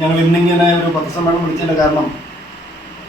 ഞങ്ങൾ ഇന്നിങ്ങനെ ഒരു പത്രസമ്മേളനം വിളിച്ചതിന്റെ കാരണം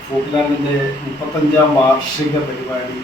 ഫോക്ക്ലാൻഡിന്റെ മുപ്പത്തഞ്ചാം വാർഷിക പരിപാടി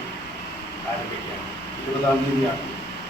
ആരംഭിക്കുകയാണ്. ഇരുപതാം തീയതിയാണ്.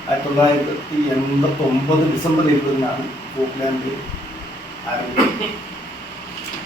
ആയിരത്തി തൊള്ളായിരത്തി എൺപത്തി ഒമ്പത് ഡിസംബർ ഇരുപതിനാണ് ഫോക്ക്ലാൻഡ് ആരംഭിക്കുന്നത്.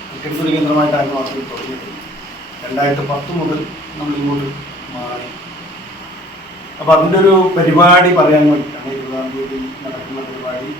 ക്രിക്കറ്റ് ഒരു കേന്ദ്രമായിട്ടായിരുന്നു അതിൽ തുടങ്ങിയത്. രണ്ടായിരത്തി പത്ത് മുതൽ നമ്മൾ ഇങ്ങോട്ട് മാറി. അപ്പോൾ അതിന്റെ ഒരു പരിപാടി പറയാൻ വേണ്ടിയിട്ടാണ് തീയതി നടക്കുന്ന പരിപാടി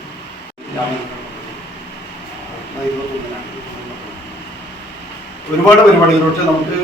ഒരുപാട് പരിപാടികൾ പക്ഷെ നമുക്ക്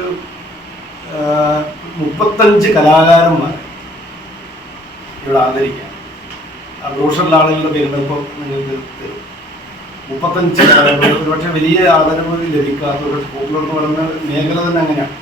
മുപ്പത്തഞ്ച് കലാകാരന്മാർ ഇവിടെ ആദരിക്കാം. ആ ബ്രോഷറിലെ ആളുകളുടെ പേരുകൾ നിങ്ങൾക്ക് തരും. മുപ്പത്തഞ്ച് ഒരുപക്ഷെ വലിയ ആദരവ് ലഭിക്കാത്ത ഒരു പോപ്പുലർ എന്ന് പറയുന്ന മേഖല തന്നെ അങ്ങനെയാണ്.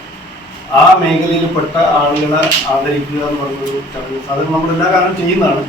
ആ മേഖലയിൽപ്പെട്ട ആളുകളെ ആദരിക്കുക എന്ന് പറയുന്നൊരു ചടങ്ങ് സാധാരണ നമ്മൾ എല്ലാ കാലവും ചെയ്യുന്നതാണ്.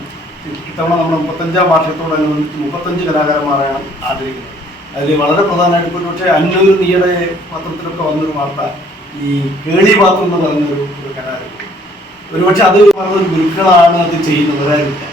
ഇത്തവണ നമ്മൾ മുപ്പത്തഞ്ചാം വാർഷികത്തോടനുബന്ധിച്ച് മുപ്പത്തഞ്ച് കലാകാരന്മാരാണ് ആദരിക്കുന്നത്. അതിൽ വളരെ പ്രധാനമായിട്ട് പക്ഷേ അന്നൂർ നീയുടെ പത്രത്തിലൊക്കെ വന്നൊരു വാർത്ത ഈ കേളി പാത്രം എന്ന് പറഞ്ഞൊരു ഒരു കലാകാരൻ. ഒരുപക്ഷെ അത് പറഞ്ഞൊരു ഗുരുക്കളാണ് അത് ചെയ്യുന്നത് വരാനില്ല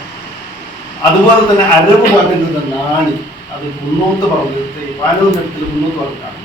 അതുപോലെ തന്നെ അരവ് പാട്ടിന്റെ നാണി അത് കുന്നോത്ത് പറഞ്ഞു പാലൂരിനടുത്തിൽ കുന്നോത്ത് പറഞ്ഞാണ്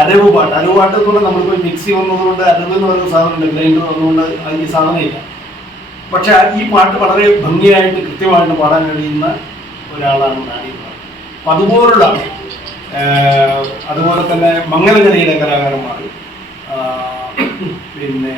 അരവ് പാട്ട് അരവ് പാട്ട് എന്ന് നമ്മളിപ്പോൾ മിക്സി വന്നതുകൊണ്ട് അരവ് എന്ന് പറയുന്ന സാധനമുണ്ട് ഗ്രൈൻഡർ വന്നതുകൊണ്ട് അതിന് സാധനമില്ല. പക്ഷെ ഈ പാട്ട് വളരെ ഭംഗിയായിട്ട് കൃത്യമായിട്ട് പാടാൻ കഴിയുന്ന ഒരാളാണ് നാണി അപ്പം അതുപോലുള്ള അതുപോലെ തന്നെ മംഗലകലയിലെ കലാകാരന്മാർ പിന്നെ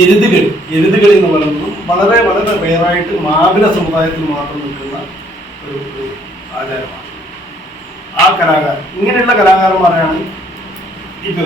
എരുതുകൾ എരുതുകൾ എന്ന് പറയുന്നത് വളരെ വളരെ വേറായിട്ട് മാപില സമുദായത്തിൽ മാത്രം നിൽക്കുന്ന ഒരു ആചാരമാണ്. ആ കലാകാരൻ ഇങ്ങനെയുള്ള കലാകാരന്മാരാണ് ഇത്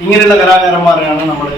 ഇങ്ങനെയുള്ള കലാകാരന്മാരെയാണ് നമ്മൾ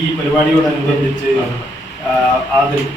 ഈ പരിപാടിയോടനുബന്ധിച്ച് ആദരിക്കും.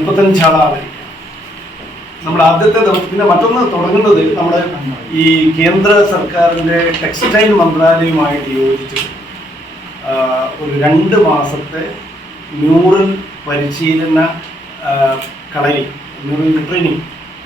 ആദരിക്കുന്നത് ആദരിക്കും. നമ്മുടെ നമ്മൾ ആദ്യത്തെ പിന്നെ മറ്റൊന്ന് തുടങ്ങുന്നത് നമ്മുടെ ഈ കേന്ദ്ര സർക്കാരിന്റെ ടെക്സ്റ്റൈൽ മന്ത്രാലയവുമായിട്ട് യോജിച്ചിട്ട് ഒരു രണ്ട് മാസത്തെ മ്യൂറൽ പരിശീലന കളരി മ്യൂറൽ ട്രെയിനിങ്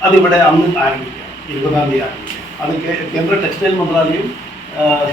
അതിവിടെ അന്ന് ആരംഭിക്കാം. ഇരുപതാം തീയതി ആരംഭിക്കാം. അത് കേന്ദ്ര ടെക്സ്റ്റൈൽ മന്ത്രാലയം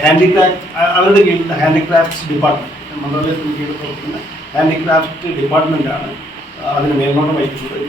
ഹാൻഡിക്രാഫ്റ്റ് അവരുടെ കീഴിൽ ഹാൻഡിക്രാഫ്റ്റ്സ് ഡിപ്പാർട്ട്മെന്റ് മന്ത്രാലയത്തിന് കീഴിൽ പ്രവർത്തിക്കുന്ന ഹാൻഡിക്രാഫ്റ്റ് ഡിപ്പാർട്ട്മെന്റാണ് അതിന് മേൽനോട്ടം വഹിക്കുന്നത്.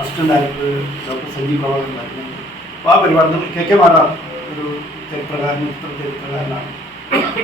Assistant director doctor Sanjeev Prabhakaran വരുന്നുണ്ട് അപ്പോൾ ആ പരിപാടി കെ കെ മാരാർ ഒരു ചരിത്രകാരൻ ഇത്ര ചരിത്രകാരനാണ്.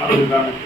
അത് ഉദ്ഘാടനം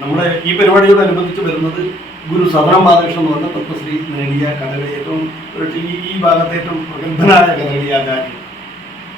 നമ്മുടെ ഈ പരിപാടിയോടനുബന്ധിച്ച് വരുന്നത് ഗുരു സദനം ബാലകൃഷ്ണൻ എന്ന് പറഞ്ഞ പത്മശ്രീ നേടിയ കഥകളി ഏറ്റവും ഈ ഭാഗത്തെ ഏറ്റവും പ്രഗത്ഭനായ കഥകളി ആചാര്യൻ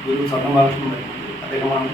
ഗുരു സദനം ബാലകൃഷ്ണൻ വരുന്നുണ്ട് അദ്ദേഹമാണ്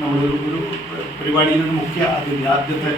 നമ്മൾ ഒരു പരിപാടിയിൽ പരിപാടിയിലെ ഒരു മുഖ്യ അതിഥി ആദ്യത്തെ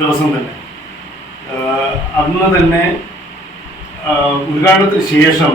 ദിവസം തന്നെ. അന്ന് തന്നെ ഉദ്ഘാടനത്തിന് ശേഷം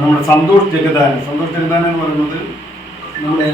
നമ്മുടെ സന്തോഷ് ജഗദാനൻ സന്തോഷ് ജഗദാനൻ എന്ന് പറയുന്നത് നമ്മുടെ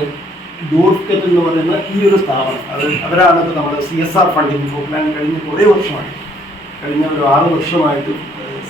ഡോർക്കറ്റ് എന്ന് പറയുന്ന ഈ ഒരു സ്ഥാപനം. അത് അവരാണ് ഇപ്പോൾ നമ്മുടെ C S R funding programme കഴിഞ്ഞ കുറേ വർഷമായി. കഴിഞ്ഞ ഒരു ആറ് വർഷമായിട്ട്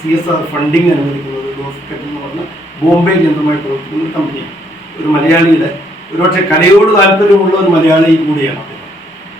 സി എസ് ആർ ഫണ്ടിങ് അനുവദിക്കുന്നത് ഡോർക്കറ്റ് എന്ന് പറഞ്ഞ ബോംബെ കേന്ദ്രമായി പ്രവർത്തിക്കുന്ന ഒരു കമ്പനിയാണ് ഒരു മലയാളിയുടെ ഒരുപക്ഷെ കലയോട് താല്പര്യമുള്ള ഒരു മലയാളി കൂടിയാണ് അദ്ദേഹം.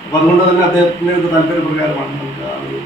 അപ്പോൾ അതുകൊണ്ട് തന്നെ അദ്ദേഹത്തിന്റെ ഒരു താല്പര്യപ്രകാരമാണ് നമുക്ക് ആ ഒരു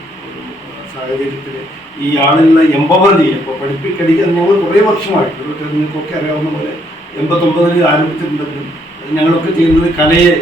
സാഹചര്യത്തിൽ ഈ ആളുകളെ എംപവർ ചെയ്യുക. ഇപ്പോൾ പഠിപ്പിക്കടിക്കുക നമ്മൾ കുറേ വർഷമായിട്ട് ഒരുപക്ഷെ നിങ്ങൾക്കൊക്കെ അറിയാവുന്ന പോലെ എൺപത്തൊമ്പതിൽ ആരംഭിച്ചിട്ടുണ്ടെങ്കിലും ഞങ്ങളൊക്കെ ചെയ്യുന്നത് കലയെ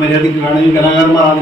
മര്യാദയ്ക്ക് കാണുകയും കലാകാരന്മാർ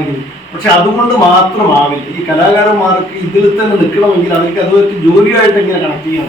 പക്ഷെ അതുകൊണ്ട് മാത്രമാവില്ല. ഈ കലാകാരന്മാർക്ക് ഇതിൽ തന്നെ നിൽക്കണമെങ്കിൽ അവർക്ക് അതുമായിട്ട് ജോലിയായിട്ട് എങ്ങനെ കണക്ട് ചെയ്യാൻ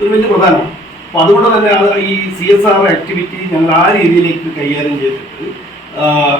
ഒരു വലിയ പ്രധാനമാണ്. അപ്പോൾ അതുകൊണ്ട് തന്നെ ഈ സി എസ് ആർ ആക്ടിവിറ്റി ഞങ്ങൾ ആ രീതിയിലേക്ക് കൈകാര്യം ചെയ്തിട്ട്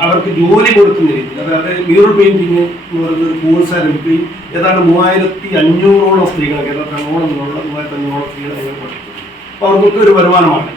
അവർക്ക് ജോലി കൊടുക്കുന്ന രീതിയിൽ അതായത് മ്യൂറൽ പെയിന്റിങ് എന്ന് പറയുന്ന ഒരു കോഴ്സ് ആരംഭിക്കുകയും ഏതാണ്ട് മൂവായിരത്തി അഞ്ഞൂറോളം സ്ത്രീകൾ കേരളത്തിൽ അങ്ങോളം മൂവായിരത്തി അഞ്ഞൂറോളം സ്ത്രീകൾ ഞങ്ങൾ പഠിക്കുന്നു അപ്പോൾ അവർക്കൊക്കെ ഒരു വരുമാനമാണ്.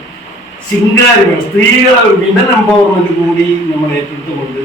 ശിങ്കാരിമേള സ്ത്രീകളെ വിമൻ എംപവർമെന്റ് കൂടി നമ്മൾ ഏറ്റെടുത്തുകൊണ്ട്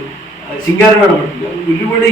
ശിങ്കാരിമേള പഠിക്കുക ഒരുപടി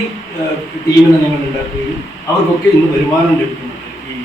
ടീമിനെ ഞങ്ങൾ ഉണ്ടാക്കുകയും അവർക്കൊക്കെ ഇന്ന് വരുമാനം ലഭിക്കുന്നുണ്ട് ഈ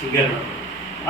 ശിങ്കാരിമേള.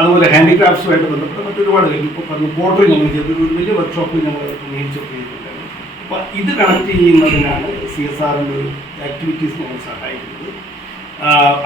അതുപോലെ ഹാൻഡിക്രാഫ്റ്റ്സുമായിട്ട് ബന്ധപ്പെട്ട മറ്റൊരുപാട് കാര്യം ഇപ്പോൾ പറഞ്ഞു പോട്ടറി ഞങ്ങൾ ചെയ്തു ഒരു വലിയ വർക്ക്ഷോപ്പ് ഞങ്ങൾ നിയമിച്ചൊക്കെ ചെയ്തിട്ടുണ്ടായിരുന്നു. അപ്പോൾ ഇത് കണക്ട് ചെയ്യുന്നതിനാണ് സി എസ് ആറിന്റെ ഒരു ആക്ടിവിറ്റീസ് ഞങ്ങൾ സഹായിക്കുന്നത്.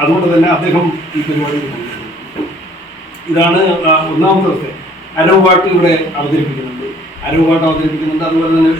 അതുകൊണ്ട് തന്നെ അദ്ദേഹം ഈ പരിപാടിയിൽ പങ്കെടുക്കുന്നു ഇതാണ് ഒന്നാമത്തെ ദിവസം അരവുപാട്ട് ഇവിടെ അവതരിപ്പിക്കുന്നുണ്ട്. അരവുപാട്ട് അവതരിപ്പിക്കുന്നുണ്ട്. അതുപോലെ തന്നെ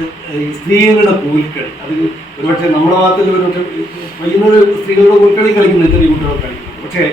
സ്ത്രീകളുടെ കോൽക്കളി അത് ഒരുപക്ഷെ നമ്മുടെ ഭാഗത്തിൽ ഒരുപക്ഷെ വൈകുന്നേരം സ്ത്രീകളുടെ കോൽക്കളി കളിക്കുന്നത് ചെറിയ കുട്ടികളൊക്കെ കളിക്കുന്നുണ്ട് പക്ഷേ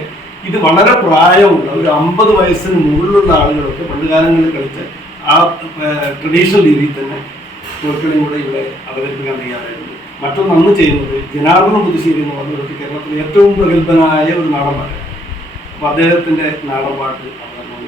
ഇത് വളരെ പ്രായമുള്ള ഒരു അമ്പത് വയസ്സിന് മുകളിലുള്ള ആളുകളൊക്കെ പണ്ട് കാലങ്ങളിൽ കളിച്ച ആ ട്രഡീഷണൽ രീതിയിൽ തന്നെ കോൽക്കളിയും കൂടെ ഇവിടെ അവതരിപ്പിക്കാൻ തയ്യാറായിരുന്നു. മറ്റൊന്ന് അന്ന് ചെയ്യുന്നത് ജനാർദ്ദന പുതുശ്ശേരി എന്ന് പറഞ്ഞിടത്ത് കേരളത്തിലെ ഏറ്റവും പ്രഗത്ഭനായ ഒരു നാടൻപാട്ട് അപ്പോൾ അദ്ദേഹത്തിന്റെ നാടൻപാട്ട് അവതരണം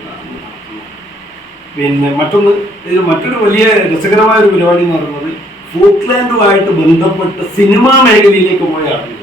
പിന്നെ മറ്റൊന്ന് ഇതിൽ മറ്റൊരു വലിയ രസകരമായ ഒരു പരിപാടി എന്ന് പറയുന്നത് ഫോക്ലാൻഡുമായിട്ട് ബന്ധപ്പെട്ട സിനിമാ മേഖലയിലേക്ക് പോയ ആളുകളുണ്ട്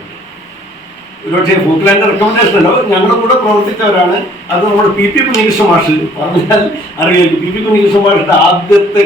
ഒരുപക്ഷെ റെക്കമെൻഡേഷൻ അല്ലോ. ഞങ്ങളുടെ കൂടെ പ്രവർത്തിച്ചവരാണ്. അത് നമ്മുടെ പി പി കുഞ്ഞികൃഷ്ണ മാഷ് പറഞ്ഞാൽ അറിയാം. പി പി കുഞ്ഞികൃഷ്ണ മാഷിന്റെ ആദ്യത്തെ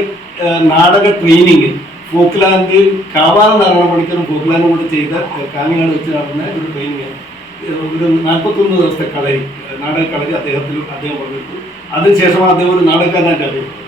നാടക ട്രെയിനിങ് ഫോക്ലാൻഡ് കാവാല നാരായണ പണിക്കറും ഫോക്ലാൻഡും കൂടെ ചെയ്ത കാഞ്ഞങ്ങാട് വെച്ച് നടന്ന ഒരു ട്രെയിനിങ് ഒരു നാൽപ്പത്തൊന്ന് ദിവസത്തെ കളരി നാടക കളരി അദ്ദേഹത്തിൽ അദ്ദേഹം പങ്കെടുത്തു. അതിനുശേഷമാണ് അദ്ദേഹം ഒരു നാടകക്കാരനായിട്ട് അറിയപ്പെട്ടത്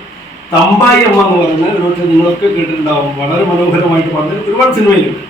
തമ്പായി അമ്മ എന്ന് പറയുന്ന ഒരുപക്ഷെ നിങ്ങളൊക്കെ കേട്ടിട്ടുണ്ടാവും. വളരെ മനോഹരമായിട്ട് പറഞ്ഞ ഒരുപാട് സിനിമയിലുണ്ട്.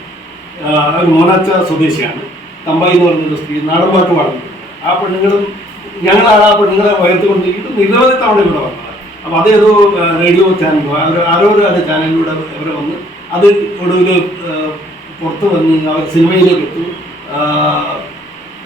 മോനാച്ച സ്വദേശിയാണ്. തമ്പായി എന്ന് പറഞ്ഞൊരു സ്ത്രീ നാടൻ പാട്ട് പാടുന്നുണ്ട് ആ പെണ്ണുങ്ങളും ഞങ്ങളാണ് ആ പെണ്ണുങ്ങളെ ഉയർത്തിക്കൊണ്ടിരിക്കുന്നത്. നിരവധി തവണ ഇവിടെ വന്നത് അപ്പോൾ അതേതോ റേഡിയോ ചാനലോ അവർ ആരോ ഒരു അത് ചാനലിലൂടെ അവർ വന്ന് അത് ഒടുവിൽ പുറത്ത് വന്ന് അവർ സിനിമയിലേക്ക് എത്തു.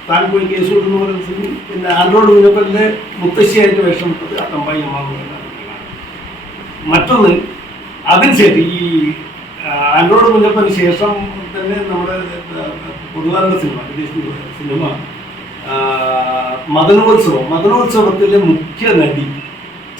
താൻ പോയി കേസ് കൊടുക്കുന്ന പറയുന്ന സിനിമ പിന്നെ ആൻഡ്രോയിഡ് മുനപ്പലിന്റെ മുത്തശ്ശിയായിട്ട് വേഷം ഇട്ടത് ആ തമ്പായി അമ്മ എന്ന് പറയുന്ന പെണ്ണാണ്. മറ്റൊന്ന് അതിനുശേഷം ഈ ആൻഡ്രോയിഡ് മുന്നപ്പന് ശേഷം തന്നെ നമ്മുടെ പൊതുവാരുടെ സിനിമ ഗിരീഷ് സിനിമ. ആ, മദനോത്സവം മദനോത്സവത്തിലെ മുഖ്യ നടി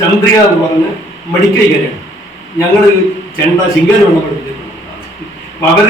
ചന്ദ്രിക എന്ന് പറഞ്ഞ് മെഡിക്കൽ കാര്യമാണ് ഞങ്ങൾ ചെണ്ട ശിങ്കാരി വേണം പഠിപ്പിച്ചിട്ടുള്ളതാണ് അപ്പം അവർ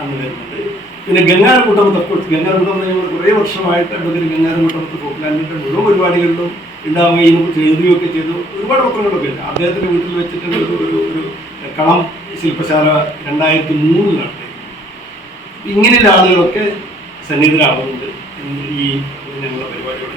അന്ന് വരുന്നുണ്ട്. പിന്നെ ഗംഗാരക്കുട്ടമത്ത് അഫ്കോഴ്സ് ഗംഗാരക്കുട്ടം ഞങ്ങൾ കുറേ വർഷമായിട്ട് അഡ്വക്കേറ്റ് ഗംഗാരക്കുട്ടമത്ത് ഫോക്ലാൻഡിന്റെ മുഴുവൻ പരിപാടികളിലും ഉണ്ടാവുകയും എഴുതുകയൊക്കെ ചെയ്തു. ഒരുപാട് പത്രങ്ങളൊക്കെ ഉണ്ട്. അദ്ദേഹത്തിന്റെ വീട്ടിൽ വെച്ചിട്ടുള്ള ഒരു ഒരു കളം ശില്പശാല രണ്ടായിരത്തി നടത്തി ഇങ്ങനെയുള്ള ആളുകളൊക്കെ സന്നിഹിതരാകുന്നുണ്ട് ഈ ഞങ്ങളുടെ പരിപാടിയോട്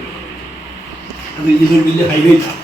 അത് ഇതൊരു വലിയ ഹൈലൈറ്റ് ആണ്.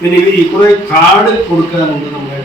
പിന്നെ ഈ കുറെ കാർഡ് കൊടുക്കാറുണ്ട് നമ്മുടെ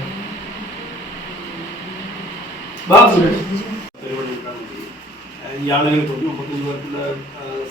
ഈ ആളുകൾ കൊണ്ട് മുപ്പത്തഞ്ച് പേർക്കുള്ള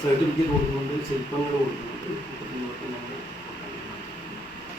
സർട്ടിഫിക്കറ്റ് കൊടുക്കുന്നുണ്ട് ശില്പങ്ങൾ കൊടുക്കുന്നുണ്ട്. മുപ്പത്തഞ്ച് പേർക്ക് നമ്മൾ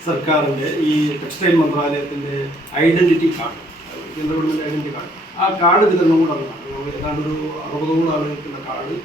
സർക്കാരിന്റെ ഈ ടെക്സ്റ്റൈൽ മന്ത്രാലയത്തിന്റെ ഐഡന്റിറ്റി കാർഡ് കേന്ദ്ര ഗവൺമെന്റ് ഐഡന്റി കാർഡ് ആ കാർഡ് വിതരണം കൂടെ നടന്നു ഏതാണ്ട് ഒരു അറുപതോളം ആളുകൾക്കുള്ള കാർഡ്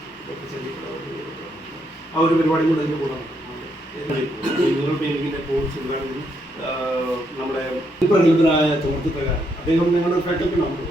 ആ ഒരു പരിപാടി കൂടെ അതിന്റെ കൂടെ മ്യൂറൽ പെയിന്റിങ്ങിന്റെ കോഴ്സ് ഉദ്ഘാടനം നമ്മുടെ പ്രഗത്ഭനായ ചുമർച്ചിത്രകാരൻ അദ്ദേഹം ഞങ്ങളുടെ ഫാക്കൽറ്റി നമ്മൾ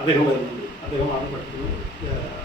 അദ്ദേഹം വരുന്നുണ്ട്. അദ്ദേഹമാണ് പഠിക്കുന്നത്.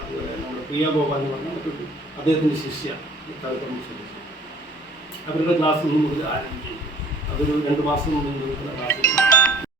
അതുപോലെ നമ്മുടെ പ്രിയ ഗോപാൽ എന്ന് പറഞ്ഞ മറ്റൊരു അദ്ദേഹത്തിന്റെ ശിഷ്യ. സ്വദേശി അവരുടെ ക്ലാസ് ഇന്ന് മുതൽ ആരംഭിക്കും അതൊരു രണ്ട് മാസം മുമ്പ് ക്ലാസ്